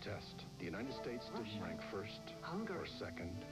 test. The United States didn't rank first Hungary. or second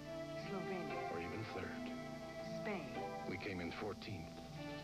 Slovenia. or even third. Spain. We came in 14th.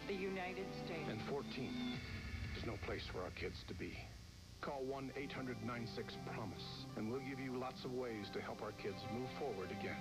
The United States. And 14th There's no place for our kids to be. Call 1-800-96-PROMISE, and we'll give you lots of ways to help our kids move forward again.